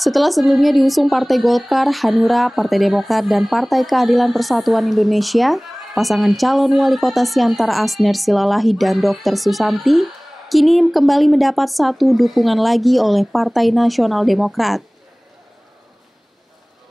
Setelah sebelumnya diusung Partai Golkar, Hanura, Partai Demokrat, dan Partai Keadilan Persatuan Indonesia, pasangan calon wali kota Siantar Asner Silalahi dan Dr. Susanti kini kembali mendapat satu dukungan lagi oleh Partai Nasional Demokrat.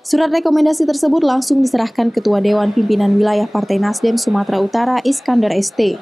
Surat rekomendasi tersebut langsung diserahkan Ketua Dewan Pimpinan Wilayah Partai Nasdem Sumatera Utara Iskandar ST.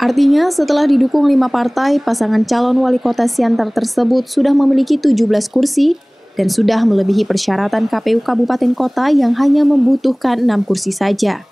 Artinya, setelah didukung lima partai, pasangan calon wali kota Siantar tersebut sudah memiliki 17 kursi dan sudah melebihi persyaratan KPU Kabupaten Kota yang hanya membutuhkan enam kursi saja.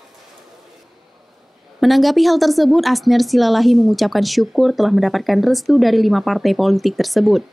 Menanggapi hal tersebut, Asner Silalahi mengucapkan syukur telah mendapatkan restu dari lima partai politik tersebut.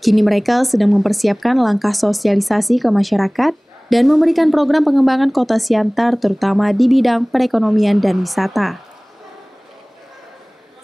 Kini mereka sedang mempersiapkan langkah sosialisasi ke masyarakat dan memberikan program pengembangan kota Siantar terutama di bidang perekonomian dan wisata.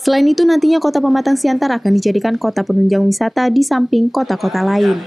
Selain itu, nantinya kota Pematang Siantar akan dijadikan kota penunjang wisata di samping kota-kota lain.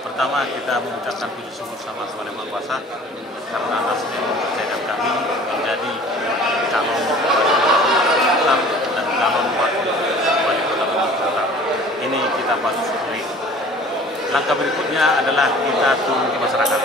Pertama, kita mengucapkan puji syukur sama Tuhan Yang Kuasa karena atas mempercayakan kami menjadi calon Siantar dan calon wakil wali kota Pematang Ini kita patut syukuri. Langkah berikutnya adalah kita turun ke masyarakat.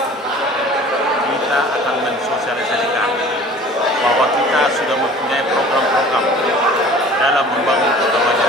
Kita akan mensosialisasikan bahwa kita sudah mempunyai program-program dalam membangun kota baja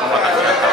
Pematang Siantar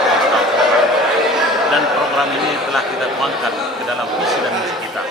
dan program ini telah kita tuangkan ke dalam visi dan misi kita.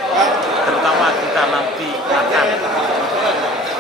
Terutama kita nanti akan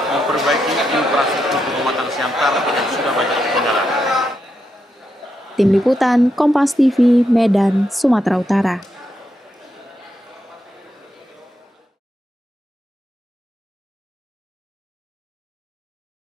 memperbaiki infrastruktur Pematang Siantar yang sudah banyak ketinggalan Tim Liputan Kompas TV Medan Sumatera Utara